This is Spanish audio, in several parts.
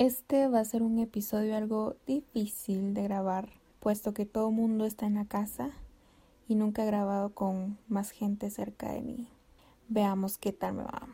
Este va a ser un episodio algo difícil de grabar, puesto que todo el mundo está en la casa y nunca he grabado con más gente cerca de mí. Veamos qué tal me va.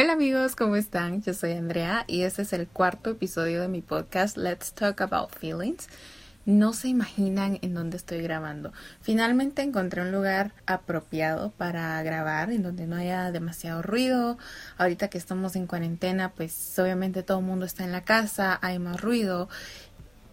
Hola amigos, ¿cómo están? Yo soy Andrea y este es el cuarto episodio de mi podcast Let's Talk About Feelings. No se imaginan en dónde estoy grabando. Finalmente encontré un lugar apropiado para grabar en donde no haya demasiado ruido. Ahorita que estamos en cuarentena, pues obviamente todo el mundo está en la casa, hay más ruido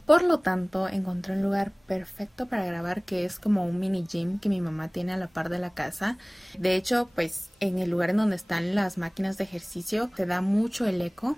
por lo tanto, encontré un lugar perfecto para grabar que es como un mini gym que mi mamá tiene a la par de la casa. De hecho, pues en el lugar en donde están las máquinas de ejercicio te da mucho el eco.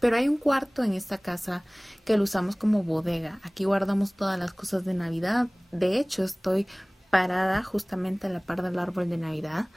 Pero hay un cuarto en esta casa que lo usamos como bodega. Aquí guardamos todas las cosas de Navidad. De hecho, estoy parada justamente a la par del árbol de Navidad.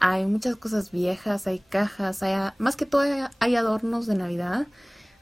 Hay muchas cosas viejas, hay cajas, hay, más que todo hay adornos de Navidad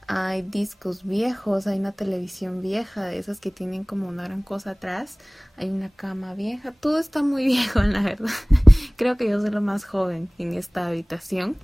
hay discos viejos, hay una televisión vieja, de esas que tienen como una gran cosa atrás, hay una cama vieja, todo está muy viejo, la verdad. Creo que yo soy lo más joven en esta habitación,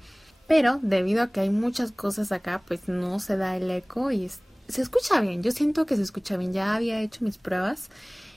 pero debido a que hay muchas cosas acá, pues no se da el eco y se escucha bien, yo siento que se escucha bien, ya había hecho mis pruebas,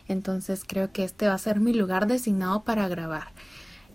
entonces creo que este va a ser mi lugar designado para grabar.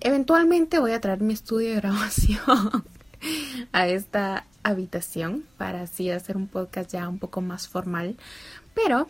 Eventualmente voy a traer mi estudio de grabación a esta habitación para así hacer un podcast ya un poco más formal. Pero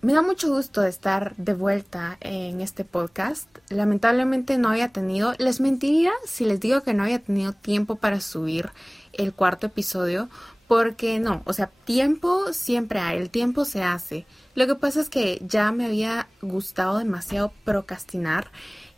me da mucho gusto estar de vuelta en este podcast. Lamentablemente no había tenido, les mentiría si les digo que no había tenido tiempo para subir el cuarto episodio, porque no, o sea, tiempo siempre hay, el tiempo se hace. Lo que pasa es que ya me había gustado demasiado procrastinar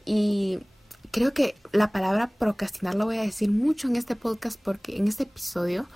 y creo que la palabra procrastinar la voy a decir mucho en este podcast porque en este episodio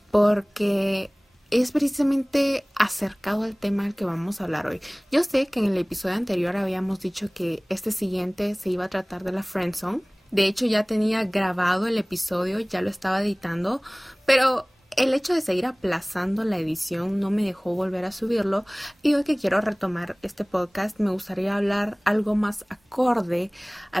porque es precisamente acercado al tema al que vamos a hablar hoy. Yo sé que en el episodio anterior habíamos dicho que este siguiente se iba a tratar de la friendzone. De hecho ya tenía grabado el episodio, ya lo estaba editando, pero el hecho de seguir aplazando la edición no me dejó volver a subirlo y hoy que quiero retomar este podcast me gustaría hablar algo más acorde a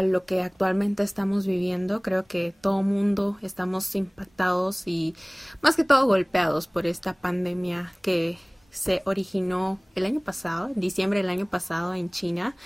lo que actualmente estamos viviendo. Creo que todo mundo estamos impactados y más que todo golpeados por esta pandemia que se originó el año pasado, en diciembre del año pasado en China.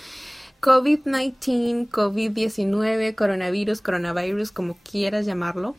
COVID-19, COVID-19, coronavirus, coronavirus, como quieras llamarlo.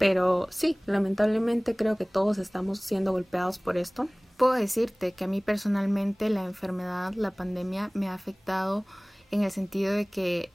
Pero sí, lamentablemente creo que todos estamos siendo golpeados por esto. Puedo decirte que a mí personalmente la enfermedad, la pandemia me ha afectado en el sentido de que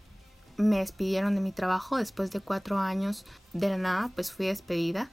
me despidieron de mi trabajo después de cuatro años de la nada, pues fui despedida.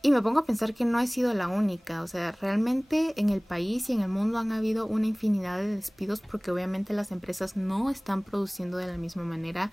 Y me pongo a pensar que no he sido la única, o sea, realmente en el país y en el mundo han habido una infinidad de despidos porque obviamente las empresas no están produciendo de la misma manera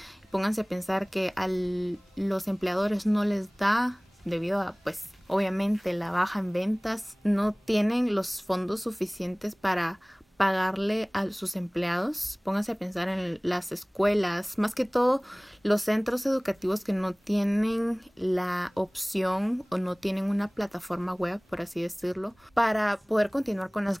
pónganse a pensar que a los empleadores no les da debido a pues obviamente la baja en ventas no tienen los fondos suficientes para pagarle a sus empleados. Pónganse a pensar en las escuelas, más que todo los centros educativos que no tienen la opción o no tienen una plataforma web, por así decirlo, para poder continuar con las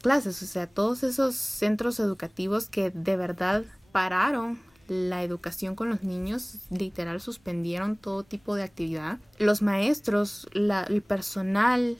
clases. O sea, todos esos centros educativos que de verdad pararon la educación con los niños, literal suspendieron todo tipo de actividad. Los maestros, el personal,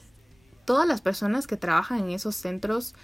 todas las personas que trabajan en esos centros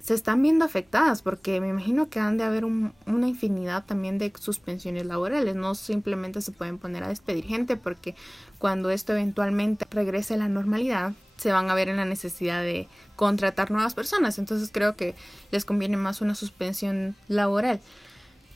se están viendo afectadas porque me imagino que han de haber una infinidad también de suspensiones laborales. No simplemente se pueden poner a despedir gente porque cuando esto eventualmente regrese a la normalidad se van a ver en la necesidad de contratar nuevas personas. Entonces creo que les conviene más una suspensión laboral.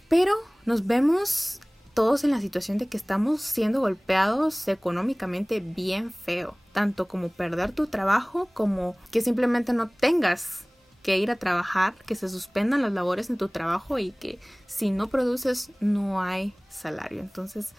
Pero nos vemos todos en la situación de que estamos siendo golpeados económicamente bien feo, tanto como perder tu trabajo como que simplemente no tengas que ir a trabajar, que se suspendan las labores en tu trabajo y que si no produces no hay salario. Entonces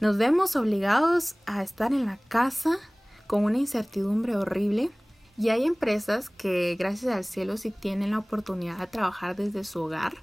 nos vemos obligados a estar en la casa con una incertidumbre horrible y hay empresas que gracias al cielo sí tienen la oportunidad de trabajar desde su hogar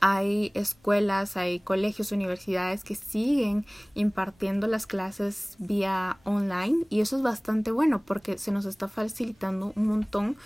hay escuelas, hay colegios, universidades que siguen impartiendo las clases vía online y eso es bastante bueno porque se nos está facilitando un montón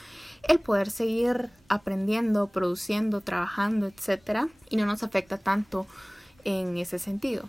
el poder seguir aprendiendo, produciendo, trabajando, etcétera, y no nos afecta tanto en ese sentido.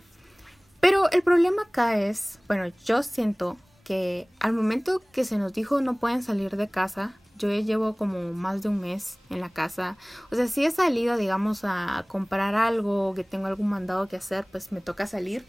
Pero el problema acá es, bueno, yo siento que al momento que se nos dijo no pueden salir de casa, yo ya llevo como más de un mes en la casa. O sea, si he salido, digamos, a comprar algo, que tengo algún mandado que hacer, pues me toca salir.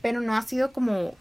Pero no ha sido como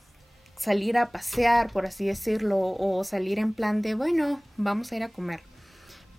salir a pasear, por así decirlo, o salir en plan de, bueno, vamos a ir a comer.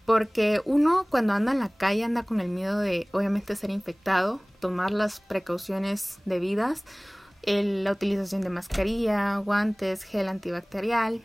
Porque uno cuando anda en la calle anda con el miedo de, obviamente, ser infectado, tomar las precauciones debidas, la utilización de mascarilla, guantes, gel antibacterial,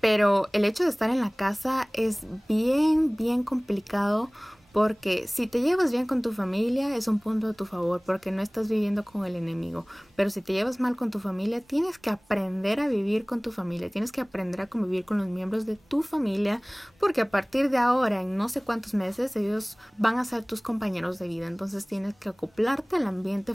pero el hecho de estar en la casa es bien, bien complicado porque si te llevas bien con tu familia es un punto a tu favor porque no estás viviendo con el enemigo. Pero si te llevas mal con tu familia, tienes que aprender a vivir con tu familia. Tienes que aprender a convivir con los miembros de tu familia porque a partir de ahora, en no sé cuántos meses, ellos van a ser tus compañeros de vida. Entonces tienes que acoplarte al ambiente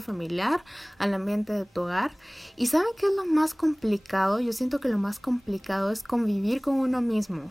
familiar, al ambiente de tu hogar. ¿Y saben qué es lo más complicado? Yo siento que lo más complicado es convivir con uno mismo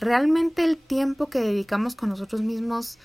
realmente el tiempo que dedicamos con nosotros mismos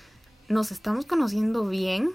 nos estamos conociendo bien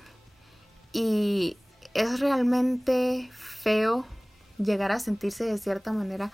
y es realmente feo llegar a sentirse de cierta manera.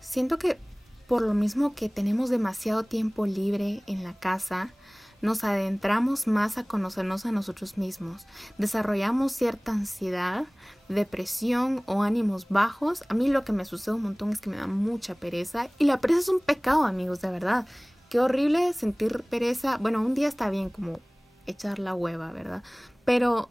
Siento que por lo mismo que tenemos demasiado tiempo libre en la casa, nos adentramos más a conocernos a nosotros mismos, desarrollamos cierta ansiedad, depresión o ánimos bajos. A mí lo que me sucede un montón es que me da mucha pereza y la pereza es un pecado, amigos, de verdad. Qué horrible sentir pereza. Bueno, un día está bien como echar la hueva, ¿verdad? Pero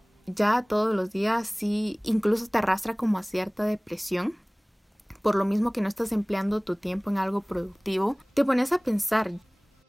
ya todos los días sí, incluso te arrastra como a cierta depresión por lo mismo que no estás empleando tu tiempo en algo productivo, te pones a pensar,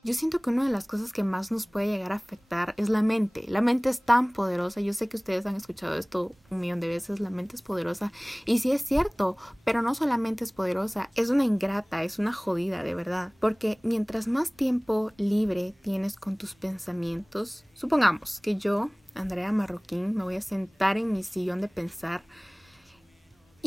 yo siento que una de las cosas que más nos puede llegar a afectar es la mente. La mente es tan poderosa. Yo sé que ustedes han escuchado esto un millón de veces. La mente es poderosa. Y sí es cierto, pero no solamente es poderosa, es una ingrata, es una jodida, de verdad. Porque mientras más tiempo libre tienes con tus pensamientos, supongamos que yo, Andrea Marroquín, me voy a sentar en mi sillón de pensar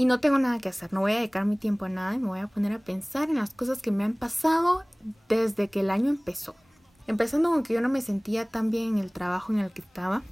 y no tengo nada que hacer, no voy a dedicar mi tiempo a nada y me voy a poner a pensar en las cosas que me han pasado desde que el año empezó. Empezando con que yo no me sentía tan bien en el trabajo en el que estaba.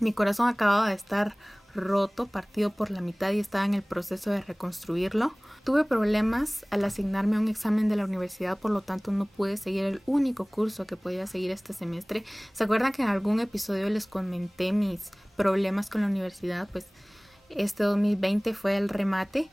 Mi corazón acababa de estar roto, partido por la mitad y estaba en el proceso de reconstruirlo. Tuve problemas al asignarme a un examen de la universidad, por lo tanto no pude seguir el único curso que podía seguir este semestre. ¿Se acuerdan que en algún episodio les comenté mis problemas con la universidad? Pues este 2020 fue el remate.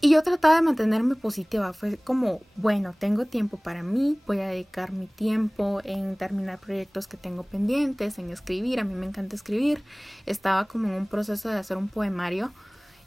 Y yo trataba de mantenerme positiva. Fue como, bueno, tengo tiempo para mí, voy a dedicar mi tiempo en terminar proyectos que tengo pendientes, en escribir. A mí me encanta escribir. Estaba como en un proceso de hacer un poemario.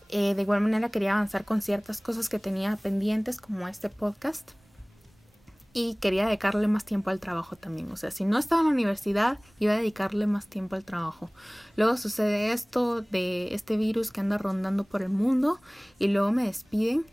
Eh, de igual manera quería avanzar con ciertas cosas que tenía pendientes, como este podcast y quería dedicarle más tiempo al trabajo también. O sea, si no estaba en la universidad, iba a dedicarle más tiempo al trabajo. Luego sucede esto de este virus que anda rondando por el mundo y luego me despiden.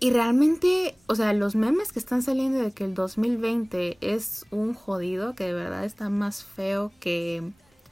Y realmente, o sea, los memes que están saliendo de que el 2020 es un jodido, que de verdad está más feo que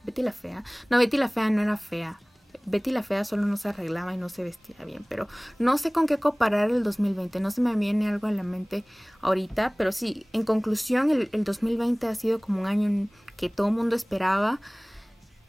Betty la Fea. No, Betty la Fea no era fea. Betty la Fea solo no se arreglaba y no se vestía bien, pero no sé con qué comparar el 2020, no se me viene algo a la mente ahorita, pero sí, en conclusión, el, 2020 ha sido como un año que todo el mundo esperaba,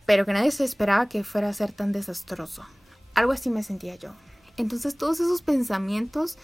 pero que nadie se esperaba que fuera a ser tan desastroso. Algo así me sentía yo. Entonces todos esos pensamientos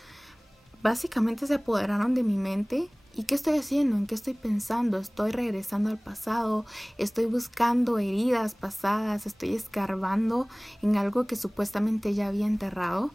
básicamente se apoderaron de mi mente ¿Y qué estoy haciendo? ¿En qué estoy pensando? ¿Estoy regresando al pasado? ¿Estoy buscando heridas pasadas? ¿Estoy escarbando en algo que supuestamente ya había enterrado?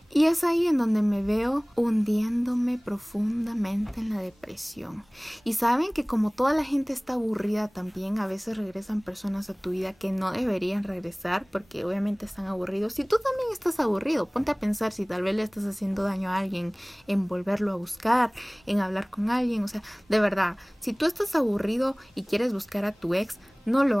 Y es ahí en donde me veo hundiéndome profundamente en la depresión. Y saben que como toda la gente está aburrida también, a veces regresan personas a tu vida que no deberían regresar porque obviamente están aburridos. Si tú también estás aburrido, ponte a pensar si tal vez le estás haciendo daño a alguien en volverlo a buscar, en hablar con alguien. O sea, de verdad, si tú estás aburrido y quieres buscar a tu ex, no lo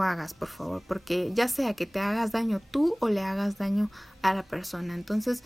hagas, por favor, porque ya sea que te hagas daño tú o le hagas daño a la persona. Entonces,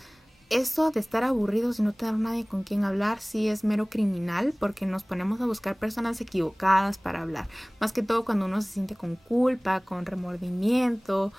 eso de estar aburridos y no tener nadie con quien hablar sí es mero criminal porque nos ponemos a buscar personas equivocadas para hablar. Más que todo cuando uno se siente con culpa, con remordimiento,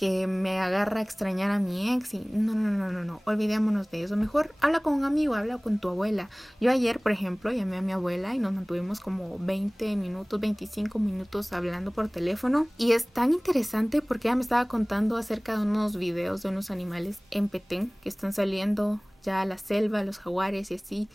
que me agarra a extrañar a mi ex y no, no, no, no, no, olvidémonos de eso. Mejor habla con un amigo, habla con tu abuela. Yo ayer, por ejemplo, llamé a mi abuela y nos mantuvimos como 20 minutos, 25 minutos hablando por teléfono y es tan interesante porque ella me estaba contando acerca de unos videos de unos animales en Petén que están saliendo ya a la selva, los jaguares y así.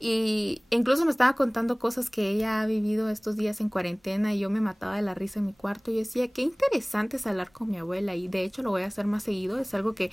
Y incluso me estaba contando cosas que ella ha vivido estos días en cuarentena y yo me mataba de la risa en mi cuarto. Y decía, qué interesante es hablar con mi abuela y de hecho lo voy a hacer más seguido, es algo que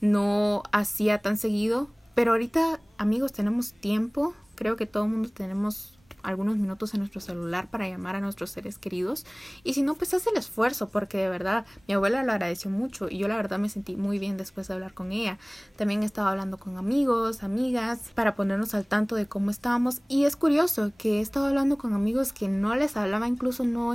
no hacía tan seguido, pero ahorita amigos tenemos tiempo, creo que todo el mundo tenemos algunos minutos en nuestro celular para llamar a nuestros seres queridos. Y si no, pues haz el esfuerzo, porque de verdad mi abuela lo agradeció mucho y yo la verdad me sentí muy bien después de hablar con ella. También estaba hablando con amigos, amigas, para ponernos al tanto de cómo estábamos. Y es curioso que he estado hablando con amigos que no les hablaba incluso no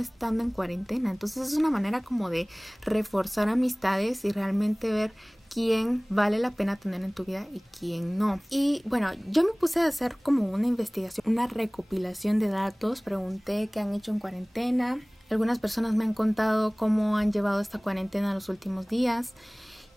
estando en cuarentena. Entonces es una manera como de reforzar amistades y realmente ver quién vale la pena tener en tu vida y quién no. Y bueno, yo me puse a hacer como una investigación, una recopilación de datos, pregunté qué han hecho en cuarentena. Algunas personas me han contado cómo han llevado esta cuarentena los últimos días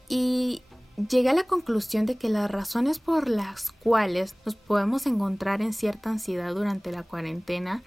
y llegué a la conclusión de que las razones por las cuales nos podemos encontrar en cierta ansiedad durante la cuarentena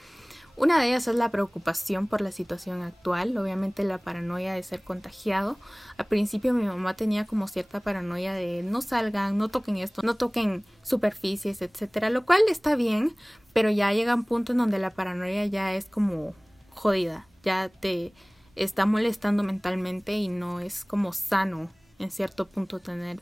una de ellas es la preocupación por la situación actual, obviamente la paranoia de ser contagiado. Al principio mi mamá tenía como cierta paranoia de no salgan, no toquen esto, no toquen superficies, etcétera, lo cual está bien, pero ya llega un punto en donde la paranoia ya es como jodida, ya te está molestando mentalmente y no es como sano en cierto punto tener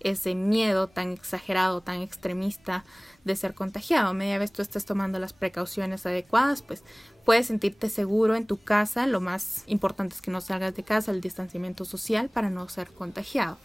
ese miedo tan exagerado, tan extremista de ser contagiado. Media vez tú estés tomando las precauciones adecuadas, pues puedes sentirte seguro en tu casa. Lo más importante es que no salgas de casa, el distanciamiento social para no ser contagiado.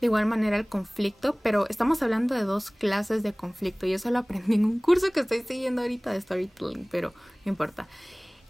De igual manera el conflicto, pero estamos hablando de dos clases de conflicto. Yo eso lo aprendí en un curso que estoy siguiendo ahorita de storytelling, pero no importa.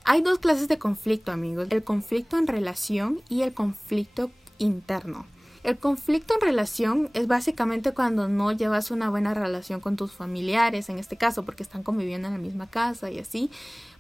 Hay dos clases de conflicto, amigos. El conflicto en relación y el conflicto interno. El conflicto en relación es básicamente cuando no llevas una buena relación con tus familiares, en este caso, porque están conviviendo en la misma casa y así.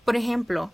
Por ejemplo,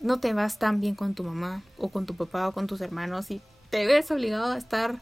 no te vas tan bien con tu mamá o con tu papá o con tus hermanos y te ves obligado a estar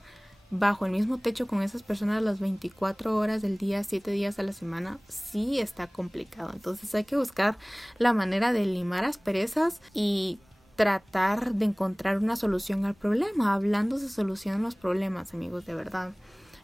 bajo el mismo techo con esas personas las 24 horas del día, 7 días a la semana, sí está complicado. Entonces hay que buscar la manera de limar asperezas y tratar de encontrar una solución al problema. Hablando se solucionan los problemas, amigos, de verdad.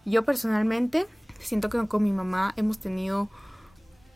Yo personalmente siento que con mi mamá hemos tenido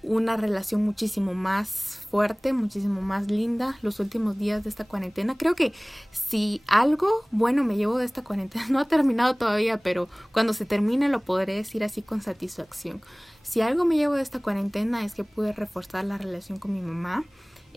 una relación muchísimo más fuerte, muchísimo más linda los últimos días de esta cuarentena. Creo que si algo bueno me llevo de esta cuarentena, no ha terminado todavía, pero cuando se termine lo podré decir así con satisfacción. Si algo me llevo de esta cuarentena es que pude reforzar la relación con mi mamá.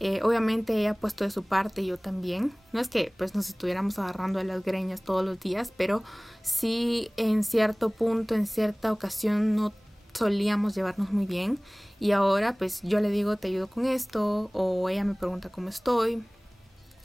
Eh, obviamente ella ha puesto de su parte, yo también. No es que pues nos estuviéramos agarrando de las greñas todos los días, pero sí en cierto punto, en cierta ocasión no solíamos llevarnos muy bien. Y ahora pues yo le digo te ayudo con esto o ella me pregunta cómo estoy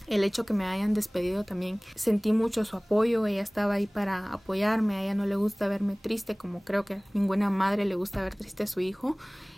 el hecho que me hayan despedido también sentí mucho su apoyo, ella estaba ahí para apoyarme, a ella no le gusta verme triste como creo que ninguna madre le gusta ver triste a su hijo.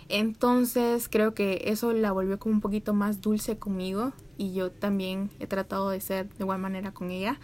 Entonces creo que eso la volvió como un poquito más dulce conmigo y yo también he tratado de ser de igual manera con ella.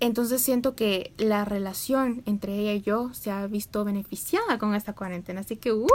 Entonces siento que la relación entre ella y yo se ha visto beneficiada con esta cuarentena. Así que, ¡uh!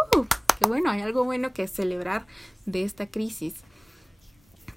¡Qué bueno! Hay algo bueno que celebrar de esta crisis.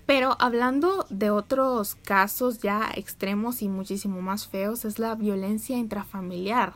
Pero hablando de otros casos ya extremos y muchísimo más feos, es la violencia intrafamiliar.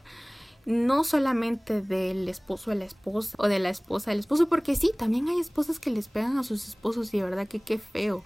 No solamente del esposo a la esposa o de la esposa al esposo, porque sí, también hay esposas que les pegan a sus esposos y de verdad que qué feo.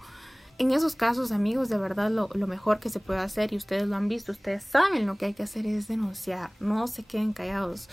En esos casos, amigos, de verdad lo, lo, mejor que se puede hacer, y ustedes lo han visto, ustedes saben lo que hay que hacer es denunciar, no se queden callados.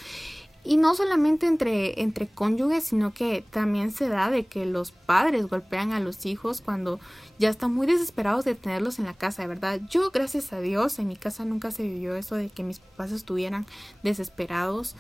Y no solamente entre, entre cónyuges, sino que también se da de que los padres golpean a los hijos cuando ya están muy desesperados de tenerlos en la casa, de verdad. Yo, gracias a Dios, en mi casa nunca se vivió eso de que mis papás estuvieran desesperados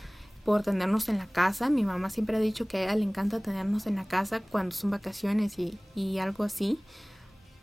por tenernos en la casa. Mi mamá siempre ha dicho que a ella le encanta tenernos en la casa cuando son vacaciones y, y algo así.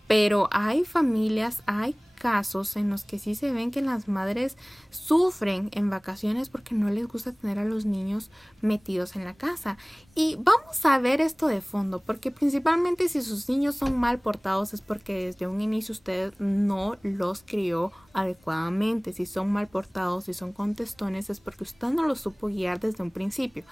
Pero hay familias, hay casos en los que sí se ven que las madres sufren en vacaciones porque no les gusta tener a los niños metidos en la casa. Y vamos a ver esto de fondo, porque principalmente si sus niños son mal portados es porque desde un inicio usted no los crió adecuadamente. Si son mal portados, si son contestones, es porque usted no los supo guiar desde un principio.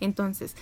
Entonces,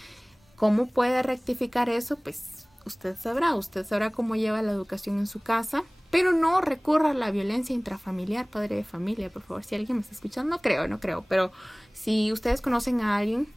¿cómo puede rectificar eso? Pues usted sabrá, usted sabrá cómo lleva la educación en su casa, pero no recurra a la violencia intrafamiliar, padre de familia, por favor, si alguien me está escuchando, no creo, no creo, pero si ustedes conocen a alguien,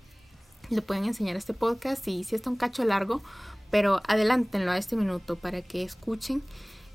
le pueden enseñar este podcast. Y si está un cacho largo, pero adelántenlo a este minuto para que escuchen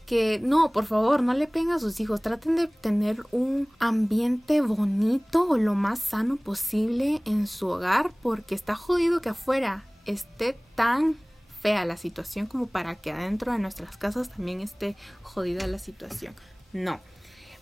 que no, por favor, no le peguen a sus hijos, traten de tener un ambiente bonito o lo más sano posible en su hogar porque está jodido que afuera esté tan fea la situación como para que adentro de nuestras casas también esté jodida la situación. No.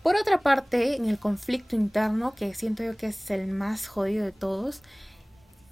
Por otra parte, en el conflicto interno, que siento yo que es el más jodido de todos,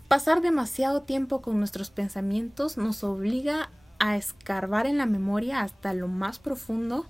pasar demasiado tiempo con nuestros pensamientos nos obliga a escarbar en la memoria hasta lo más profundo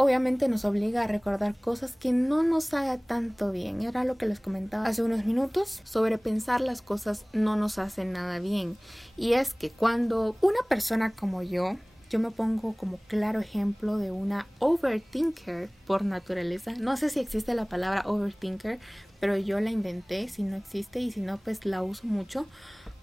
obviamente nos obliga a recordar cosas que no nos haga tanto bien. Era lo que les comentaba hace unos minutos. Sobrepensar las cosas no nos hace nada bien. Y es que cuando una persona como yo, yo me pongo como claro ejemplo de una overthinker por naturaleza. No sé si existe la palabra overthinker, pero yo la inventé. Si no existe y si no, pues la uso mucho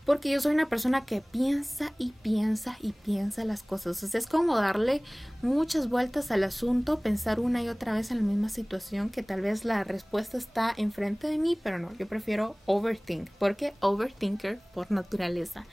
porque yo soy una persona que piensa y piensa y piensa las cosas. Es como darle muchas vueltas al asunto, pensar una y otra vez en la misma situación que tal vez la respuesta está enfrente de mí, pero no, yo prefiero overthink, porque overthinker por naturaleza.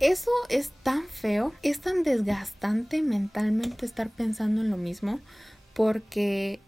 Eso es tan feo, es tan desgastante mentalmente estar pensando en lo mismo, porque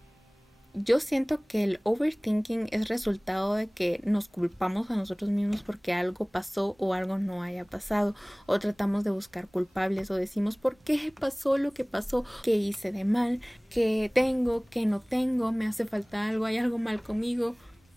yo siento que el overthinking es resultado de que nos culpamos a nosotros mismos porque algo pasó o algo no haya pasado o tratamos de buscar culpables o decimos por qué pasó lo que pasó, qué hice de mal, qué tengo, qué no tengo, me hace falta algo, hay algo mal conmigo.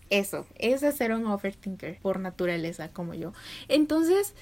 Eso, es ser un overthinker por naturaleza como yo. Entonces,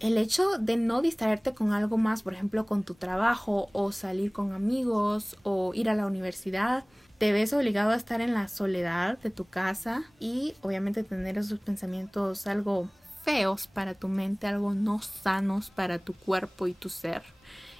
el hecho de no distraerte con algo más, por ejemplo, con tu trabajo o salir con amigos o ir a la universidad, te ves obligado a estar en la soledad de tu casa y obviamente tener esos pensamientos algo feos para tu mente, algo no sanos para tu cuerpo y tu ser.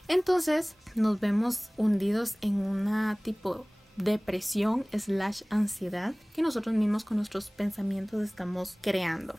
Entonces nos vemos hundidos en una tipo depresión slash ansiedad que nosotros mismos con nuestros pensamientos estamos creando.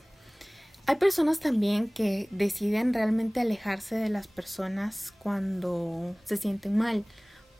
Hay personas también que deciden realmente alejarse de las personas cuando se sienten mal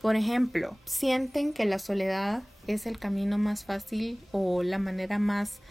por ejemplo, sienten que la soledad es el camino más fácil o la manera más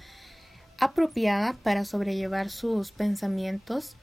apropiada para sobrellevar sus pensamientos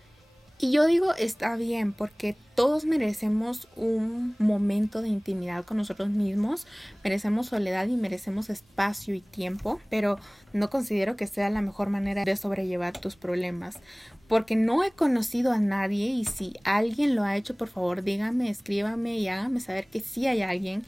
y yo digo, está bien, porque todos merecemos un momento de intimidad con nosotros mismos, merecemos soledad y merecemos espacio y tiempo, pero no considero que sea la mejor manera de sobrellevar tus problemas, porque no he conocido a nadie y si alguien lo ha hecho, por favor dígame, escríbame y hágame saber que sí hay alguien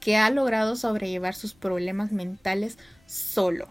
que ha logrado sobrellevar sus problemas mentales solo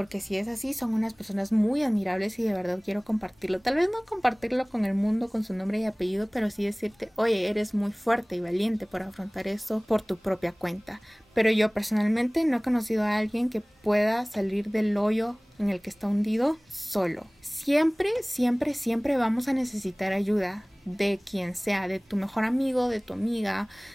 porque si es así, son unas personas muy admirables y de verdad quiero compartirlo. Tal vez no compartirlo con el mundo con su nombre y apellido, pero sí decirte, oye, eres muy fuerte y valiente por afrontar eso por tu propia cuenta. Pero yo personalmente no he conocido a alguien que pueda salir del hoyo en el que está hundido solo. Siempre, siempre, siempre vamos a necesitar ayuda de quien sea, de tu mejor amigo, de tu amiga,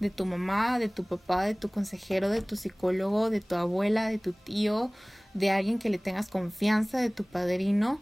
de tu mamá, de tu papá, de tu consejero, de tu psicólogo, de tu abuela, de tu tío, de alguien que le tengas confianza, de tu padrino.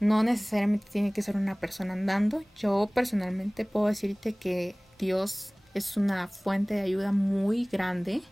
No necesariamente tiene que ser una persona andando. Yo personalmente puedo decirte que Dios es una fuente de ayuda muy grande.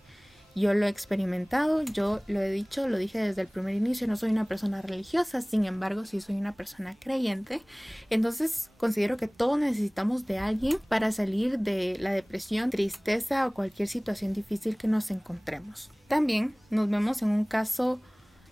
Yo lo he experimentado, yo lo he dicho, lo dije desde el primer inicio, no soy una persona religiosa, sin embargo sí soy una persona creyente. Entonces considero que todos necesitamos de alguien para salir de la depresión, tristeza o cualquier situación difícil que nos encontremos. También nos vemos en un caso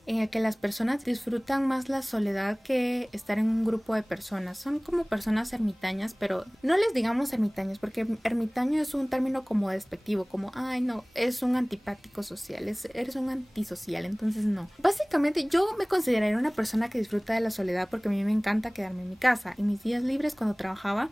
en el que las personas disfrutan más la soledad que estar en un grupo de personas. Son como personas ermitañas, pero no les digamos ermitaños, porque ermitaño es un término como despectivo, como, ay, no, es un antipático social, es, eres un antisocial, entonces no. Básicamente yo me consideraría una persona que disfruta de la soledad porque a mí me encanta quedarme en mi casa. En mis días libres cuando trabajaba,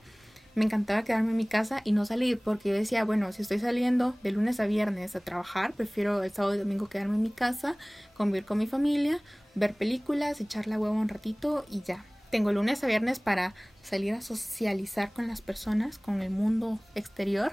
me encantaba quedarme en mi casa y no salir porque yo decía, bueno, si estoy saliendo de lunes a viernes a trabajar, prefiero el sábado y domingo quedarme en mi casa, convivir con mi familia, ver películas, echar la huevo un ratito y ya. Tengo lunes a viernes para salir a socializar con las personas, con el mundo exterior,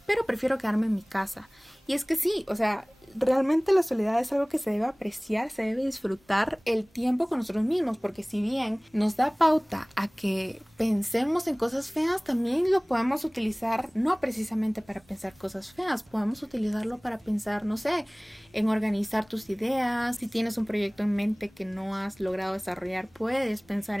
pero prefiero quedarme en mi casa. Y es que sí, o sea, realmente la soledad es algo que se debe apreciar, se debe disfrutar el tiempo con nosotros mismos, porque si bien nos da pauta a que pensemos en cosas feas, también lo podemos utilizar no precisamente para pensar cosas feas, podemos utilizarlo para pensar, no sé, en organizar tus ideas, si tienes un proyecto en mente que no has logrado desarrollar, puedes pensar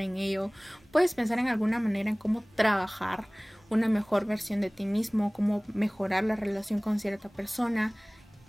en ello, puedes pensar en alguna manera en cómo trabajar una mejor versión de ti mismo, cómo mejorar la relación con cierta persona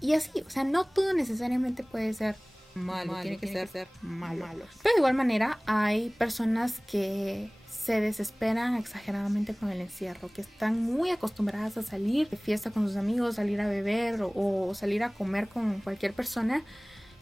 y así, o sea, no todo necesariamente puede ser malo, tiene, que, ser, malo. Pero de igual manera hay personas que se desesperan exageradamente con el encierro, que están muy acostumbradas a salir de fiesta con sus amigos, salir a beber o, salir a comer con cualquier persona,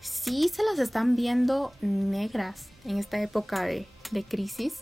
sí se las están viendo negras en esta época de, de crisis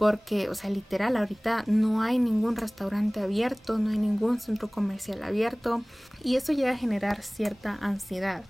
porque, o sea, literal, ahorita no hay ningún restaurante abierto, no hay ningún centro comercial abierto y eso llega a generar cierta ansiedad.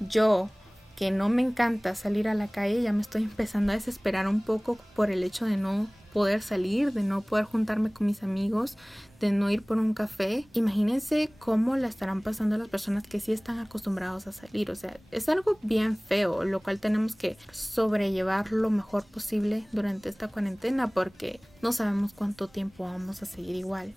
Yo, que no me encanta salir a la calle, ya me estoy empezando a desesperar un poco por el hecho de no poder salir, de no poder juntarme con mis amigos, de no ir por un café. Imagínense cómo la estarán pasando las personas que sí están acostumbrados a salir. O sea, es algo bien feo, lo cual tenemos que sobrellevar lo mejor posible durante esta cuarentena porque no sabemos cuánto tiempo vamos a seguir igual.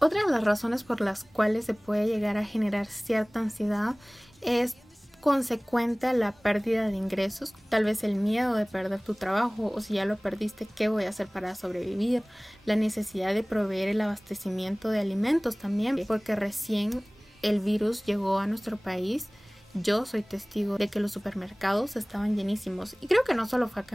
Otra de las razones por las cuales se puede llegar a generar cierta ansiedad es consecuente la pérdida de ingresos, tal vez el miedo de perder tu trabajo o si ya lo perdiste, ¿qué voy a hacer para sobrevivir? La necesidad de proveer el abastecimiento de alimentos también, porque recién el virus llegó a nuestro país. Yo soy testigo de que los supermercados estaban llenísimos. Y creo que no solo fue acá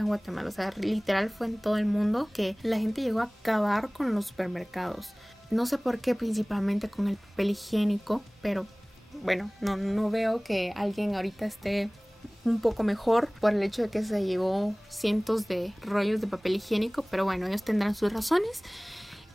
en Guatemala, o sea, literal fue en todo el mundo que la gente llegó a acabar con los supermercados. No sé por qué, principalmente con el papel higiénico, pero bueno, no, no veo que alguien ahorita esté un poco mejor por el hecho de que se llevó cientos de rollos de papel higiénico, pero bueno, ellos tendrán sus razones.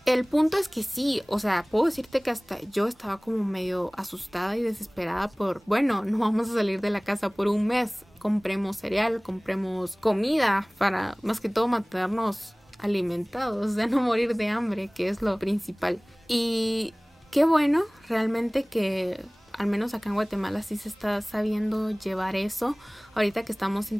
El punto es que sí, o sea, puedo decirte que hasta yo estaba como medio asustada y desesperada por, bueno, no vamos a salir de la casa por un mes, compremos cereal, compremos comida para más que todo mantenernos alimentados, de no morir de hambre, que es lo principal. Y qué bueno realmente que al menos acá en Guatemala sí se está sabiendo llevar eso. Ahorita que estamos en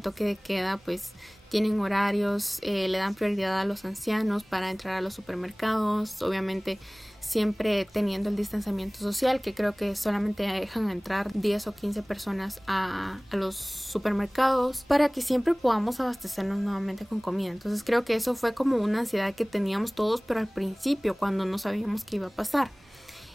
toque de queda, pues tienen horarios, eh, le dan prioridad a los ancianos para entrar a los supermercados, obviamente siempre teniendo el distanciamiento social, que creo que solamente dejan entrar 10 o 15 personas a, a los supermercados para que siempre podamos abastecernos nuevamente con comida. Entonces creo que eso fue como una ansiedad que teníamos todos, pero al principio, cuando no sabíamos qué iba a pasar.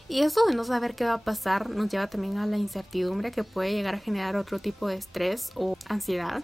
Y eso de no saber qué va a pasar nos lleva también a la incertidumbre que puede llegar a generar otro tipo de estrés o ansiedad.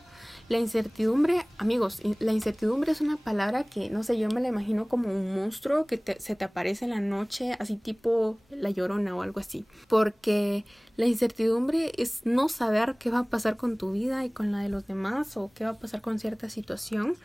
La incertidumbre, amigos, la incertidumbre es una palabra que, no sé, yo me la imagino como un monstruo que se te aparece en la noche, así tipo la llorona o algo así. Porque la incertidumbre es no saber qué va a pasar con tu vida y con la de los demás o qué va a pasar con cierta situación.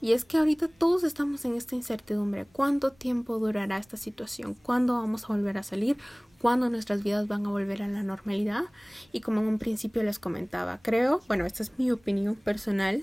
Y es que ahorita todos estamos en esta incertidumbre. ¿Cuánto tiempo durará esta situación? ¿Cuándo vamos a volver a salir? ¿Cuándo nuestras vidas van a volver a la normalidad? Y como en un principio les comentaba, creo, bueno, esta es mi opinión personal,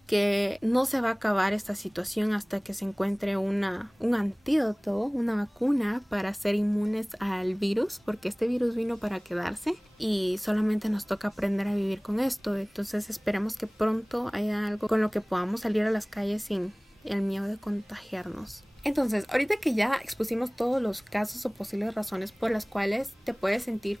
que no se va a acabar esta situación hasta que se encuentre una, un antídoto, una vacuna para ser inmunes al virus, porque este virus vino para quedarse y solamente nos toca aprender a vivir con esto. Entonces esperemos que pronto haya algo con lo que podamos salir a las calles sin el miedo de contagiarnos. Entonces, ahorita que ya expusimos todos los casos o posibles razones por las cuales te puedes sentir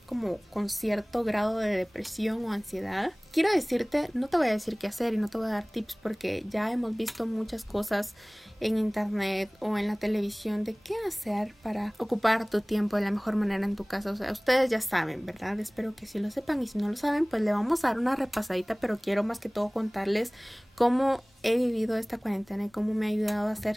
como con cierto grado de depresión o ansiedad, quiero decirte, no te voy a decir qué hacer y no te voy a dar tips porque ya hemos visto muchas cosas en internet o en la televisión de qué hacer para ocupar tu tiempo de la mejor manera en tu casa. O sea, ustedes ya saben, ¿verdad? Espero que sí lo sepan y si no lo saben, pues le vamos a dar una repasadita, pero quiero más que todo contarles cómo he vivido esta cuarentena y cómo me ha ayudado a hacer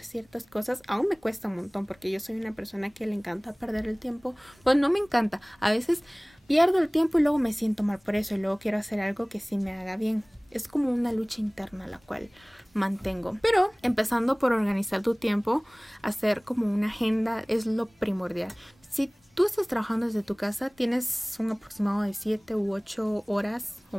ciertas cosas. Aún me cuesta un montón porque yo soy una persona que le encanta perder el tiempo. Pues no me encanta. A veces pierdo el tiempo y luego me siento mal por eso y luego quiero hacer algo que sí me haga bien. Es como una lucha interna la cual mantengo. Pero empezando por organizar tu tiempo, hacer como una agenda es lo primordial. Si tú estás trabajando desde tu casa, tienes un aproximado de 7 u 8 horas o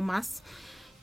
más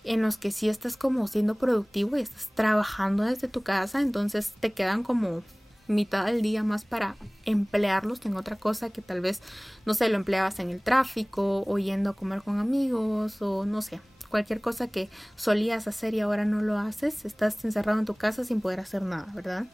en los que sí estás como siendo productivo y estás trabajando desde tu casa, entonces te quedan como mitad del día más para emplearlos en otra cosa que tal vez, no sé, lo empleabas en el tráfico o yendo a comer con amigos o no sé, cualquier cosa que solías hacer y ahora no lo haces, estás encerrado en tu casa sin poder hacer nada, ¿verdad?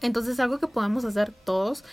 Entonces algo que podemos hacer todos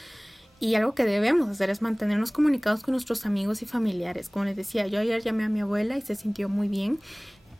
y algo que debemos hacer es mantenernos comunicados con nuestros amigos y familiares. Como les decía, yo ayer llamé a mi abuela y se sintió muy bien.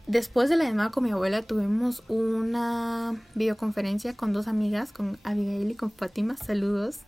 Después de la llamada con mi abuela tuvimos una videoconferencia con dos amigas, con Abigail y con Fátima. Saludos.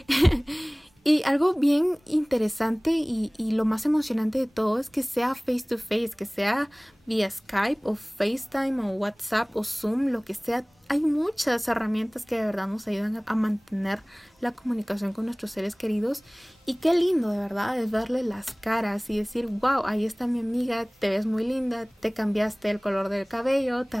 y algo bien interesante y, y, lo más emocionante de todo es que sea face to face, que sea vía Skype o FaceTime o WhatsApp o Zoom, lo que sea hay muchas herramientas que de verdad nos ayudan a, mantener la comunicación con nuestros seres queridos y qué lindo de verdad es verle las caras y decir, wow, ahí está mi amiga, te ves muy linda, te cambiaste el color del cabello, te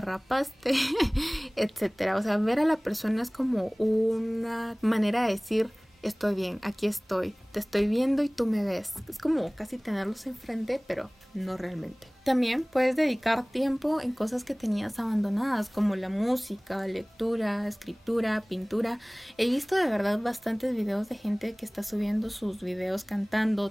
rapaste, etcétera. O sea, ver a la persona es como una manera de decir, estoy bien, aquí estoy, te estoy viendo y tú me ves. Es como casi tenerlos enfrente, pero no realmente. También puedes dedicar tiempo en cosas que tenías abandonadas, como la música, lectura, escritura, pintura. He visto de verdad bastantes videos de gente que está subiendo sus videos cantando,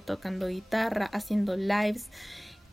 tocando guitarra, haciendo lives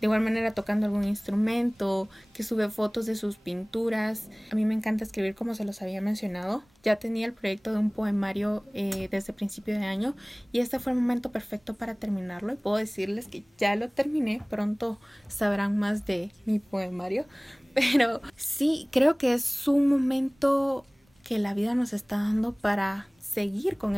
de igual manera tocando algún instrumento, que sube fotos de sus pinturas. A mí me encanta escribir como se los había mencionado. Ya tenía el proyecto de un poemario eh, desde principio de año y este fue el momento perfecto para terminarlo y puedo decirles que ya lo terminé. Pronto sabrán más de mi poemario. Pero sí, creo que es un momento que la vida nos está dando para seguir con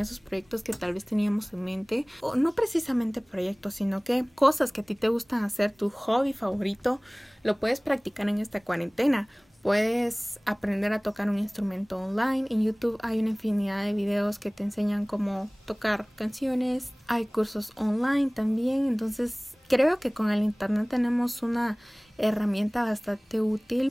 esos proyectos que tal vez teníamos en mente, o no precisamente proyectos, sino que cosas que a ti te gustan hacer, tu hobby favorito, lo puedes practicar en esta cuarentena. Puedes aprender a tocar un instrumento online. En YouTube hay una infinidad de videos que te enseñan cómo tocar canciones. Hay cursos online también. Entonces creo que con el Internet tenemos una herramienta bastante útil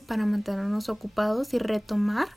para mantenernos ocupados y retomar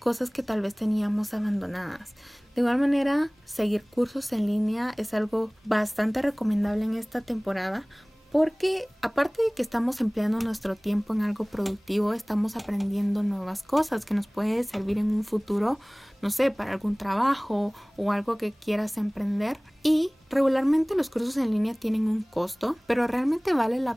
cosas que tal vez teníamos abandonadas. De igual manera, seguir cursos en línea es algo bastante recomendable en esta temporada porque aparte de que estamos empleando nuestro tiempo en algo productivo, estamos aprendiendo nuevas cosas que nos puede servir en un futuro, no sé, para algún trabajo o algo que quieras emprender. Y regularmente los cursos en línea tienen un costo, pero realmente vale la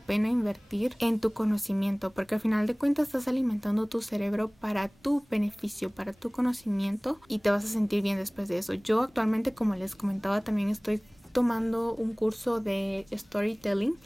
pena invertir en tu conocimiento, porque al final de cuentas estás alimentando tu cerebro para tu beneficio, para tu conocimiento y te vas a sentir bien después de eso. Yo actualmente, como les comentaba, también estoy tomando un curso de storytelling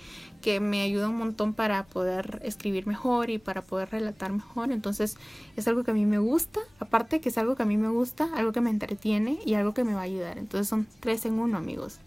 que me ayuda un montón para poder escribir mejor y para poder relatar mejor. Entonces es algo que a mí me gusta, aparte que es algo que a mí me gusta, algo que me entretiene y algo que me va a ayudar. Entonces son tres en uno amigos.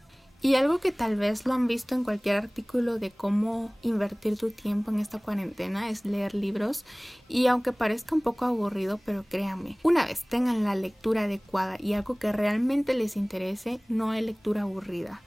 Y algo que tal vez lo han visto en cualquier artículo de cómo invertir tu tiempo en esta cuarentena es leer libros. Y aunque parezca un poco aburrido, pero créanme, una vez tengan la lectura adecuada y algo que realmente les interese, no hay lectura aburrida.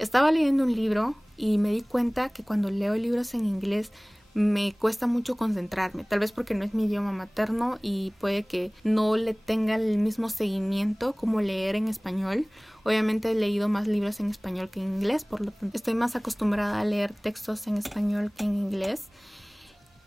Estaba leyendo un libro y me di cuenta que cuando leo libros en inglés me cuesta mucho concentrarme, tal vez porque no es mi idioma materno y puede que no le tenga el mismo seguimiento como leer en español. Obviamente he leído más libros en español que en inglés, por lo tanto estoy más acostumbrada a leer textos en español que en inglés.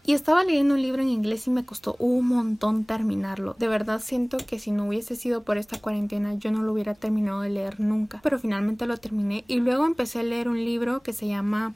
Y estaba leyendo un libro en inglés y me costó un montón terminarlo. De verdad siento que si no hubiese sido por esta cuarentena yo no lo hubiera terminado de leer nunca. Pero finalmente lo terminé y luego empecé a leer un libro que se llama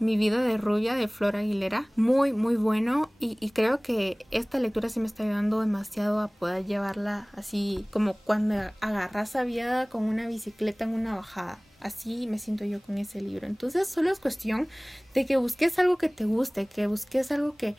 mi vida de rubia de Flor Aguilera. Muy, muy bueno. Y, creo que esta lectura sí me está ayudando demasiado a poder llevarla así como cuando agarras a viada con una bicicleta en una bajada. Así me siento yo con ese libro. Entonces solo es cuestión de que busques algo que te guste, que busques algo que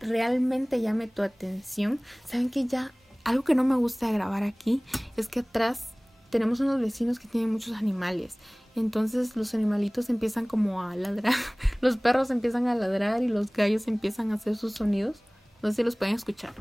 realmente llame tu atención. Saben que ya algo que no me gusta grabar aquí es que atrás tenemos unos vecinos que tienen muchos animales. Entonces los animalitos empiezan como a ladrar. Los perros empiezan a ladrar y los gallos empiezan a hacer sus sonidos. No sé si los pueden escuchar.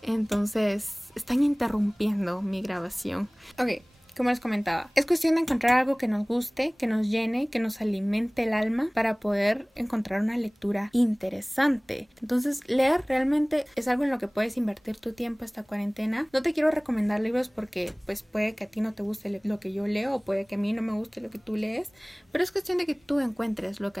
Entonces, están interrumpiendo mi grabación. Ok, como les comentaba, es cuestión de encontrar algo que nos guste, que nos llene, que nos alimente el alma para poder encontrar una lectura interesante. Entonces, leer realmente es algo en lo que puedes invertir tu tiempo esta cuarentena. No te quiero recomendar libros porque pues puede que a ti no te guste lo que yo leo o puede que a mí no me guste lo que tú lees, pero es cuestión de que tú encuentres lo que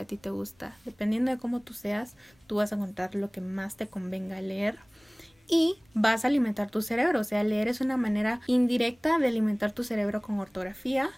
a ti te gusta. Dependiendo de cómo tú seas, tú vas a encontrar lo que más te convenga leer y vas a alimentar tu cerebro. O sea, leer es una manera indirecta de alimentar tu cerebro con ortografía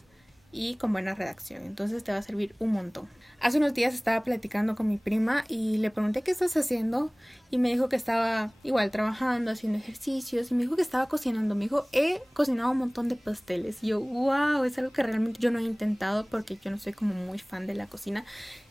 y con buena redacción. Entonces te va a servir un montón. Hace unos días estaba platicando con mi prima y le pregunté qué estás haciendo y me dijo que estaba igual trabajando, haciendo ejercicios y me dijo que estaba cocinando. Me dijo, he cocinado un montón de pasteles. Y yo, wow, es algo que realmente yo no he intentado porque yo no soy como muy fan de la cocina.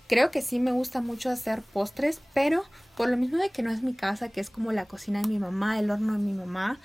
Creo que sí me gusta mucho hacer postres, pero por lo mismo de que no es mi casa, que es como la cocina de mi mamá, el horno de mi mamá,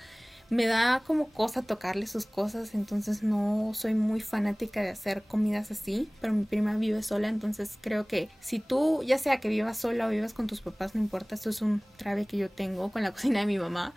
me da como cosa tocarle sus cosas, entonces no soy muy fanática de hacer comidas así, pero mi prima vive sola, entonces creo que si tú, ya sea que vivas sola o vivas con tus papás, no importa, esto es un trave que yo tengo con la cocina de mi mamá,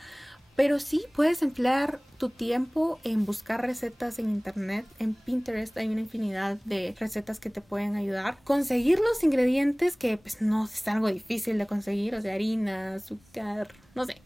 pero sí puedes emplear tu tiempo en buscar recetas en internet. En Pinterest hay una infinidad de recetas que te pueden ayudar. Conseguir los ingredientes que pues no es algo difícil de conseguir, o sea, harina, azúcar, no sé,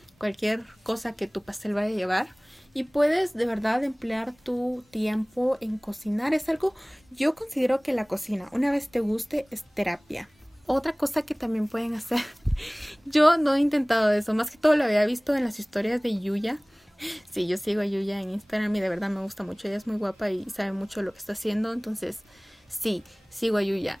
cualquier cosa que tu pastel vaya a llevar. Y puedes de verdad emplear tu tiempo en cocinar. Es algo, yo considero que la cocina, una vez te guste, es terapia. Otra cosa que también pueden hacer, yo no he intentado eso, más que todo lo había visto en las historias de Yuya. Sí, yo sigo a Yuya en Instagram y de verdad me gusta mucho, ella es muy guapa y sabe mucho lo que está haciendo, entonces sí, sigo a Yuya,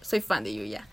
soy fan de Yuya.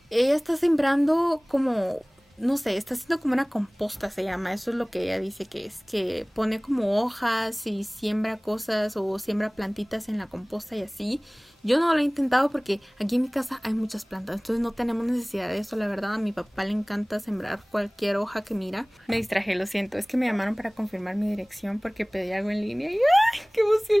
Ella está sembrando como no sé, está haciendo como una composta, se llama. Eso es lo que ella dice que es, que pone como hojas y siembra cosas o siembra plantitas en la composta y así. Yo no lo he intentado porque aquí en mi casa hay muchas plantas, entonces no tenemos necesidad de eso, la verdad. A mi papá le encanta sembrar cualquier hoja que mira. Me distraje, lo siento, es que me llamaron para confirmar mi dirección porque pedí algo en línea y ¡ay, qué emoción!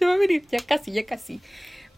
Ya va a venir, ya casi, ya casi.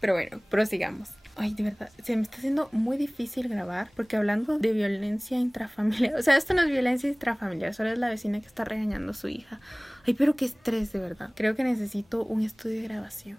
Pero bueno, prosigamos. Ay, de verdad, se me está haciendo muy difícil grabar porque hablando de violencia intrafamiliar, o sea, esto no es violencia intrafamiliar, solo es la vecina que está regañando a su hija. Ay, pero qué estrés, de verdad. Creo que necesito un estudio de grabación.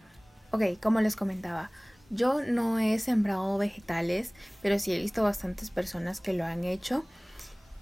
Ok, como les comentaba, yo no he sembrado vegetales, pero sí he visto bastantes personas que lo han hecho.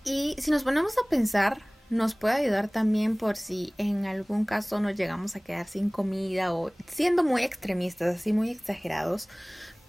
Y si nos ponemos a pensar, nos puede ayudar también por si en algún caso nos llegamos a quedar sin comida o siendo muy extremistas, así muy exagerados,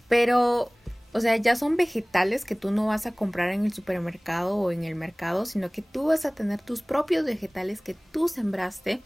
pero, o sea, ya son vegetales que tú no vas a comprar en el supermercado o en el mercado, sino que tú vas a tener tus propios vegetales que tú sembraste.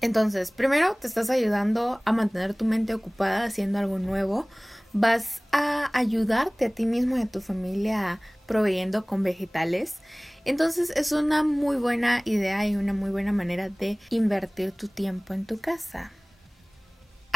Entonces, primero te estás ayudando a mantener tu mente ocupada haciendo algo nuevo. Vas a ayudarte a ti mismo y a tu familia proveyendo con vegetales. Entonces es una muy buena idea y una muy buena manera de invertir tu tiempo en tu casa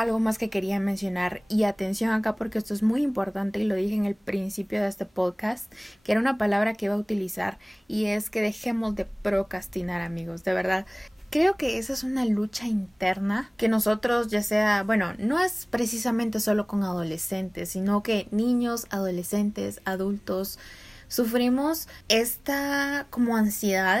algo más que quería mencionar y atención acá porque esto es muy importante y lo dije en el principio de este podcast que era una palabra que iba a utilizar y es que dejemos de procrastinar amigos de verdad. Creo que esa es una lucha interna que nosotros ya sea, bueno, no es precisamente solo con adolescentes, sino que niños, adolescentes, adultos, sufrimos esta como ansiedad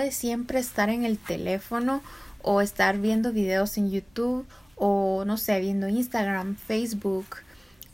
de siempre estar en el teléfono o estar viendo videos en YouTube o no sé, viendo Instagram, Facebook,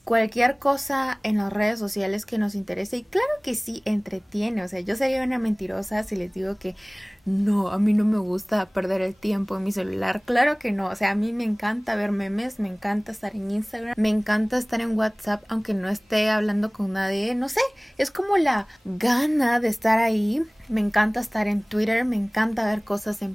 cualquier cosa en las redes sociales que nos interese y claro que sí entretiene, o sea, yo sería una mentirosa si les digo que no, a mí no me gusta perder el tiempo en mi celular, claro que no, o sea, a mí me encanta ver memes, me encanta estar en Instagram, me encanta estar en WhatsApp aunque no esté hablando con nadie, no sé, es como la gana de estar ahí, me encanta estar en Twitter, me encanta ver cosas en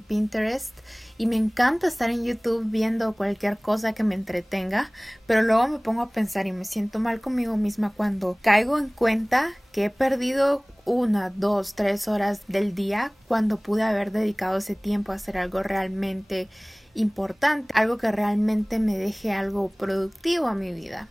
Pinterest y me encanta estar en YouTube viendo cualquier cosa que me entretenga, pero luego me pongo a pensar y me siento mal conmigo misma cuando caigo en cuenta que he perdido una, dos, tres horas del día cuando pude haber dedicado ese tiempo a hacer algo realmente importante, algo que realmente me deje algo productivo a mi vida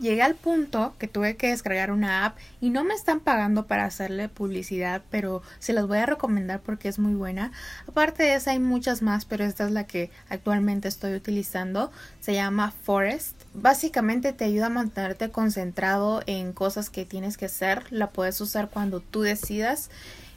llegué al punto que tuve que descargar una app y no me están pagando para hacerle publicidad, pero se las voy a recomendar porque es muy buena. Aparte de esa hay muchas más, pero esta es la que actualmente estoy utilizando. Se llama Forest. Básicamente te ayuda a mantenerte concentrado en cosas que tienes que hacer. La puedes usar cuando tú decidas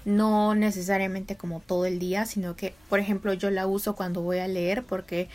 no necesariamente como todo el día, sino que, por ejemplo, yo la uso cuando voy a leer porque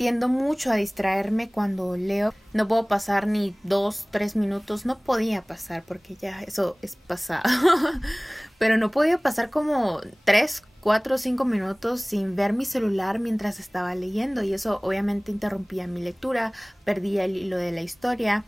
tiendo mucho a distraerme cuando leo. No puedo pasar ni dos, tres minutos. No podía pasar porque ya eso es pasado. Pero no podía pasar como tres, cuatro o cinco minutos sin ver mi celular mientras estaba leyendo. Y eso obviamente interrumpía mi lectura, perdía el hilo de la historia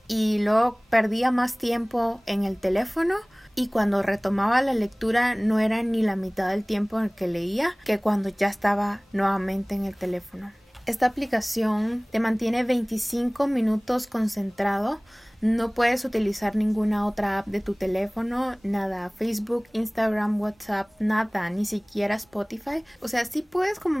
y luego perdía más tiempo en el teléfono y cuando retomaba la lectura no era ni la mitad del tiempo en el que leía que cuando ya estaba nuevamente en el teléfono. Esta aplicación te mantiene 25 minutos concentrado. No puedes utilizar ninguna otra app de tu teléfono, nada, Facebook, Instagram, WhatsApp, nada, ni siquiera Spotify. O sea, sí puedes como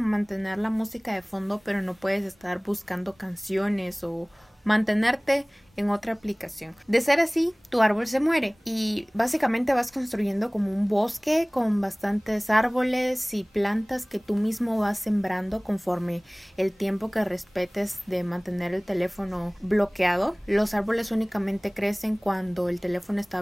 mantener la música de fondo, pero no puedes estar buscando canciones o mantenerte en otra aplicación. De ser así, tu árbol se muere y básicamente vas construyendo como un bosque con bastantes árboles y plantas que tú mismo vas sembrando conforme el tiempo que respetes de mantener el teléfono bloqueado. Los árboles únicamente crecen cuando el teléfono está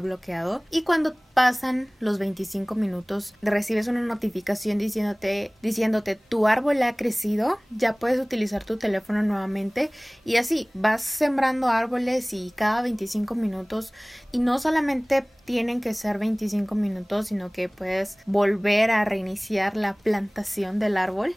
bloqueado y cuando pasan los 25 minutos recibes una notificación diciéndote diciéndote tu árbol ha crecido, ya puedes utilizar tu teléfono nuevamente y así vas sembrando árboles y cada 25 minutos. Y no solamente tienen que ser 25 minutos sino que puedes volver a reiniciar la plantación del árbol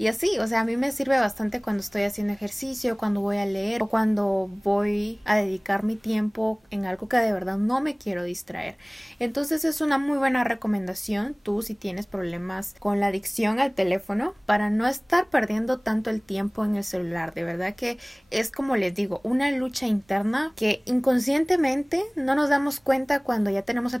y así, o sea, a mí me sirve bastante cuando estoy haciendo ejercicio, cuando voy a leer o cuando voy a dedicar mi tiempo en algo que de verdad no me quiero distraer. Entonces es una muy buena recomendación tú si tienes problemas con la adicción al teléfono para no estar perdiendo tanto el tiempo en el celular. De verdad que es como les digo, una lucha interna que inconscientemente no nos damos cuenta cuando ya tenemos el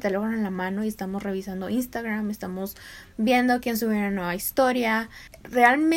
teléfono en la mano y estamos revisando Instagram, estamos viendo quién subió una nueva historia. Realmente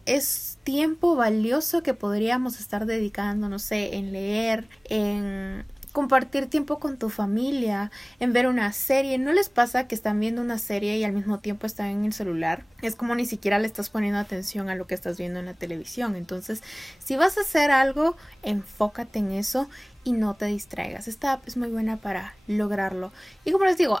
es tiempo valioso que podríamos estar dedicando, no sé, en leer, en compartir tiempo con tu familia, en ver una serie. ¿No les pasa que están viendo una serie y al mismo tiempo están en el celular? Es como ni siquiera le estás poniendo atención a lo que estás viendo en la televisión. Entonces, si vas a hacer algo, enfócate en eso y no te distraigas. Esta app es muy buena para lograrlo. Y como les digo,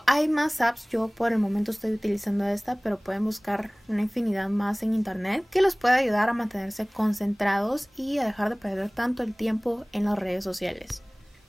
hay más apps. Yo por el momento estoy utilizando esta, pero pueden buscar una infinidad más en internet que los puede ayudar a mantenerse concentrados y a dejar de perder tanto el tiempo en las redes sociales.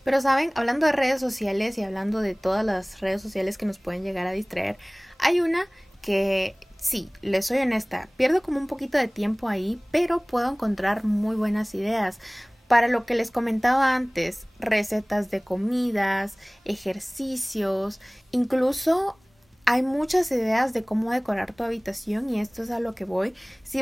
Pero saben, hablando de redes sociales y hablando de todas las redes sociales que nos pueden llegar a distraer, hay una que sí, les soy honesta, pierdo como un poquito de tiempo ahí, pero puedo encontrar muy buenas ideas. Para lo que les comentaba antes, recetas de comidas, ejercicios, incluso hay muchas ideas de cómo decorar tu habitación y esto es a lo que voy. Si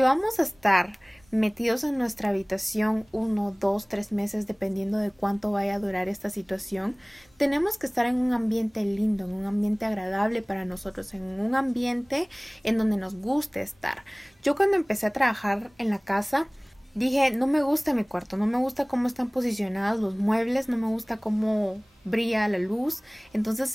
vamos a estar metidos en nuestra habitación uno, dos, tres meses, dependiendo de cuánto vaya a durar esta situación, tenemos que estar en un ambiente lindo, en un ambiente agradable para nosotros, en un ambiente en donde nos guste estar. Yo cuando empecé a trabajar en la casa, dije, no me gusta mi cuarto, no me gusta cómo están posicionados los muebles, no me gusta cómo brilla la luz. Entonces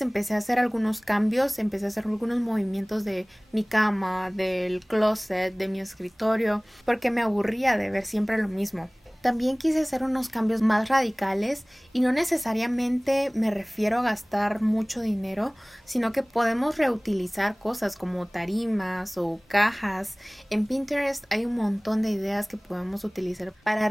empecé a hacer algunos cambios, empecé a hacer algunos movimientos de mi cama, del closet, de mi escritorio, porque me aburría de ver siempre lo mismo. También quise hacer unos cambios más radicales y no necesariamente me refiero a gastar mucho dinero, sino que podemos reutilizar cosas como tarimas o cajas. En Pinterest hay un montón de ideas que podemos utilizar para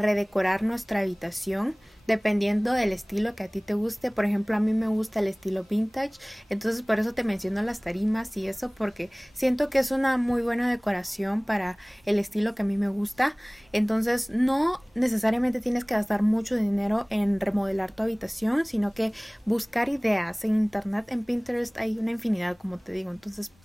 redecorar nuestra habitación dependiendo del estilo que a ti te guste. Por ejemplo, a mí me gusta el estilo vintage, entonces por eso te menciono las tarimas y eso porque siento que es una muy buena decoración para el estilo que a mí me gusta. Entonces, no necesariamente tienes que gastar mucho dinero en remodelar tu habitación, sino que buscar ideas en internet, en Pinterest hay una infinidad, como te digo. Entonces,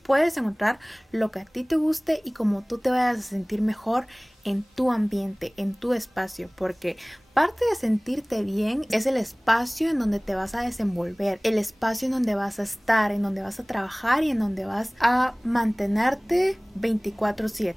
puedes encontrar lo que a ti te guste y como tú te vayas a sentir mejor en tu ambiente, en tu espacio, porque parte de sentirte bien es el espacio en donde te vas a desenvolver, el espacio en donde vas a estar, en donde vas a trabajar y en donde vas a mantenerte 24/7.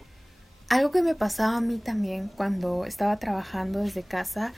Algo que me pasaba a mí también cuando estaba trabajando desde casa,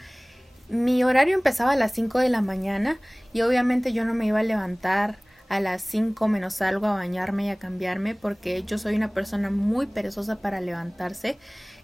mi horario empezaba a las 5 de la mañana y obviamente yo no me iba a levantar a las 5 menos algo a bañarme y a cambiarme porque yo soy una persona muy perezosa para levantarse.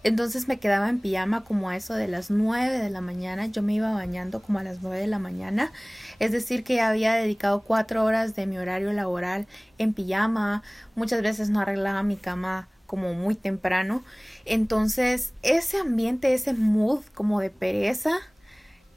Entonces me quedaba en pijama como a eso de las 9 de la mañana. Yo me iba bañando como a las 9 de la mañana. Es decir, que había dedicado 4 horas de mi horario laboral en pijama. Muchas veces no arreglaba mi cama como muy temprano. Entonces, ese ambiente, ese mood como de pereza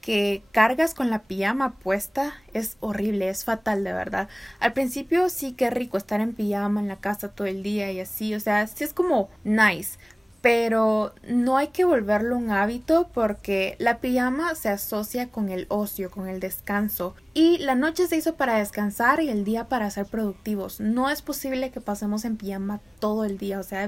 que cargas con la pijama puesta es horrible, es fatal de verdad. Al principio sí que rico estar en pijama en la casa todo el día y así, o sea, sí es como nice, pero no hay que volverlo un hábito porque la pijama se asocia con el ocio, con el descanso. Y la noche se hizo para descansar y el día para ser productivos. No es posible que pasemos en pijama todo el día, o sea, de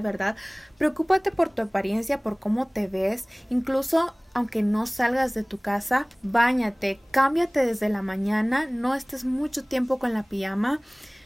verdad, preocúpate por tu apariencia, por cómo te ves, incluso aunque no salgas de tu casa, bañate, cámbiate desde la mañana, no estés mucho tiempo con la pijama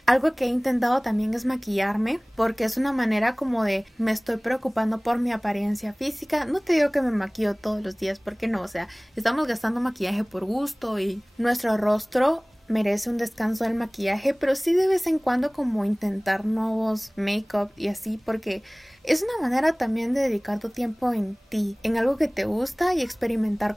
algo que he intentado también es maquillarme, porque es una manera como de me estoy preocupando por mi apariencia física. No te digo que me maquillo todos los días, porque no, o sea, estamos gastando maquillaje por gusto y nuestro rostro merece un descanso del maquillaje, pero sí de vez en cuando como intentar nuevos make-up y así, porque es una manera también de dedicar tu tiempo en ti, en algo que te gusta y experimentar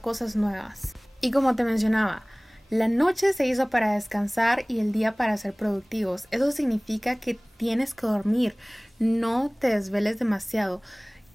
cosas nuevas. Y como te mencionaba, la noche se hizo para descansar y el día para ser productivos. Eso significa que tienes que dormir, no te desveles demasiado.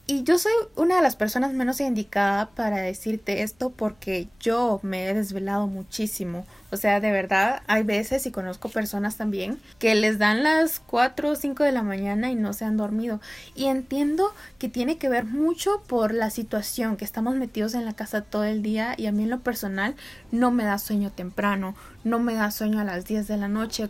Y yo soy una de las personas menos indicada para decirte esto porque yo me he desvelado muchísimo. O sea, de verdad, hay veces y conozco personas también que les dan las 4 o 5 de la mañana y no se han dormido. Y entiendo que tiene que ver mucho por la situación, que estamos metidos en la casa todo el día y a mí en lo personal no me da sueño temprano, no me da sueño a las 10 de la noche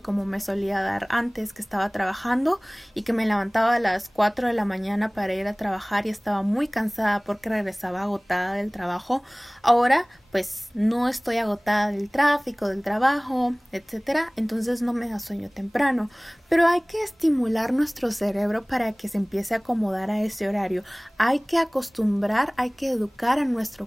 como me solía dar antes que estaba trabajando y que me levantaba a las 4 de la mañana para ir a trabajar y estaba muy cansada porque regresaba agotada del trabajo. Ahora pues no estoy agotada del tráfico, del trabajo, etcétera, entonces no me da sueño temprano. Pero hay que estimular nuestro cerebro para que se empiece a acomodar a ese horario. Hay que acostumbrar, hay que educar a nuestro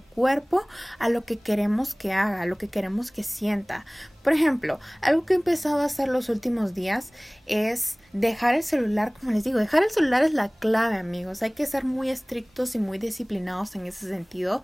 cuerpo a lo que queremos que haga, a lo que queremos que sienta. Por ejemplo, algo que he empezado a hacer los últimos días es dejar el celular, como les digo, dejar el celular es la clave, amigos. Hay que ser muy estrictos y muy disciplinados en ese sentido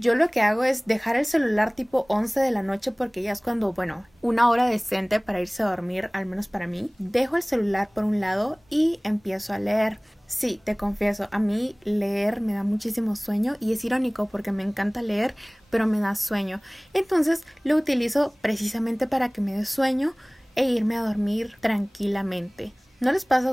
yo lo que hago es dejar el celular tipo 11 de la noche porque ya es cuando, bueno, una hora decente para irse a dormir, al menos para mí. Dejo el celular por un lado y empiezo a leer. Sí, te confieso, a mí leer me da muchísimo sueño y es irónico porque me encanta leer, pero me da sueño. Entonces lo utilizo precisamente para que me dé sueño e irme a dormir tranquilamente. ¿No les pasa a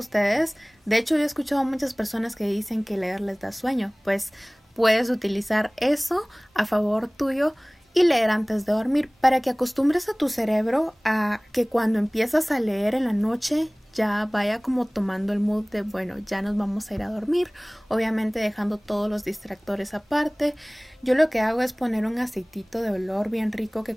ustedes? De hecho, yo he escuchado a muchas personas que dicen que leer les da sueño. Pues puedes utilizar eso a favor tuyo y leer antes de dormir para que acostumbres a tu cerebro a que cuando empiezas a leer en la noche ya vaya como tomando el mood de bueno, ya nos vamos a ir a dormir, obviamente dejando todos los distractores aparte. Yo lo que hago es poner un aceitito de olor bien rico que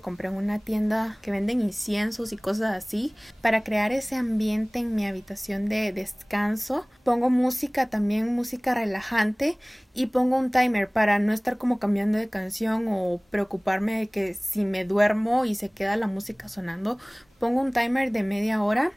compré en una tienda que venden inciensos y cosas así para crear ese ambiente en mi habitación de descanso. Pongo música también, música relajante y pongo un timer para no estar como cambiando de canción o preocuparme de que si me duermo y se queda la música sonando, pongo un timer de media hora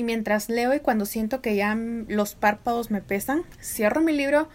y mientras leo y cuando siento que ya los párpados me pesan, cierro mi libro,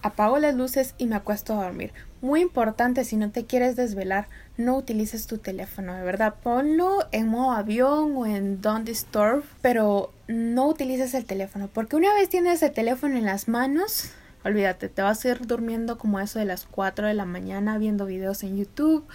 apago las luces y me acuesto a dormir. Muy importante, si no te quieres desvelar, no utilices tu teléfono, de verdad. Ponlo en modo avión o en Don't Disturb, pero no utilices el teléfono, porque una vez tienes el teléfono en las manos, olvídate, te vas a ir durmiendo como eso de las 4 de la mañana viendo videos en YouTube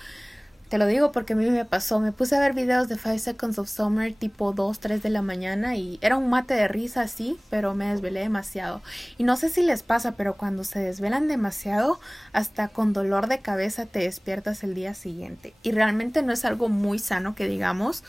te lo digo porque a mí me pasó. Me puse a ver videos de 5 Seconds of Summer tipo 2, 3 de la mañana y era un mate de risa así, pero me desvelé demasiado. Y no sé si les pasa, pero cuando se desvelan demasiado, hasta con dolor de cabeza te despiertas el día siguiente. Y realmente no es algo muy sano que digamos.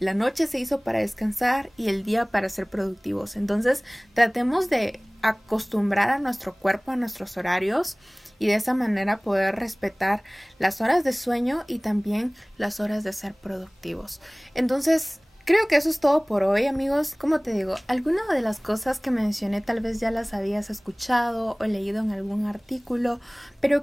La noche se hizo para descansar y el día para ser productivos. Entonces tratemos de acostumbrar a nuestro cuerpo a nuestros horarios y de esa manera poder respetar las horas de sueño y también las horas de ser productivos. Entonces, Creo que eso es todo por hoy, amigos. Como te digo, algunas de las cosas que mencioné tal vez ya las habías escuchado o leído en algún artículo, pero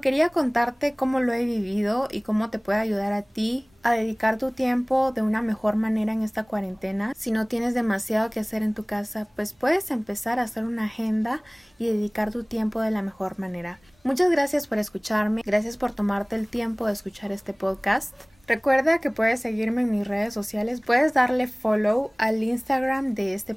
quería contarte cómo lo he vivido y cómo te puede ayudar a ti a dedicar tu tiempo de una mejor manera en esta cuarentena. Si no tienes demasiado que hacer en tu casa, pues puedes empezar a hacer una agenda y dedicar tu tiempo de la mejor manera. Muchas gracias por escucharme, gracias por tomarte el tiempo de escuchar este podcast. Recuerda que puedes seguirme en mis redes sociales, puedes darle follow al Instagram de este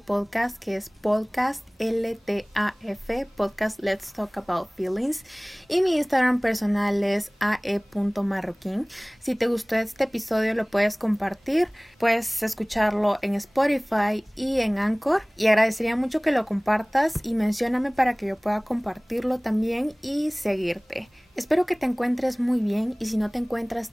podcast que es podcast LTAF, podcast Let's Talk About Feelings y mi Instagram personal es ae.marroquín. Si te gustó este episodio lo puedes compartir, puedes escucharlo en Spotify y en Anchor y agradecería mucho que lo compartas y mencióname para que yo pueda compartirlo también y seguirte. Espero que te encuentres muy bien y si no te encuentras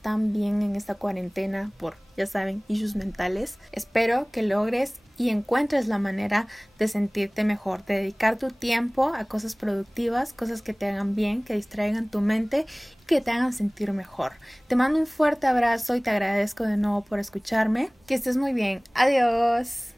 tan bien en cuarentena por, ya saben, issues mentales, espero que logres y encuentres la manera de sentirte mejor, de dedicar tu tiempo a cosas productivas, cosas que te hagan bien, que distraigan tu mente y que te hagan sentir mejor. Te mando un fuerte abrazo y te agradezco de nuevo por escucharme. Que estés muy bien. Adiós.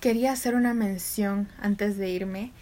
Quería hacer una mención antes de irme.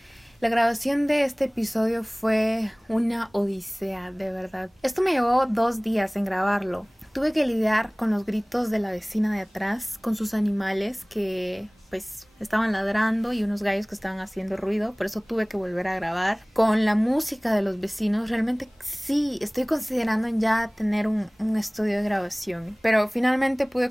La grabación de este episodio fue una odisea, de verdad. Esto me llevó dos días en grabarlo. Tuve que lidiar con los gritos de la vecina de atrás, con sus animales que pues estaban ladrando y unos gallos que estaban haciendo ruido, por eso tuve que volver a grabar. Con la música de los vecinos, realmente sí, estoy considerando ya tener un, un estudio de grabación, pero finalmente pude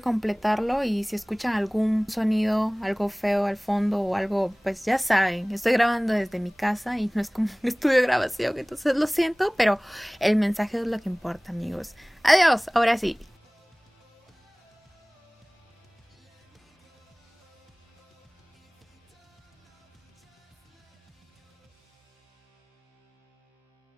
completarlo y si escuchan algún sonido, algo feo al fondo o algo, pues ya saben, estoy grabando desde mi casa y no es como un estudio de grabación, entonces lo siento, pero el mensaje es lo que importa, amigos. Adiós, ahora sí.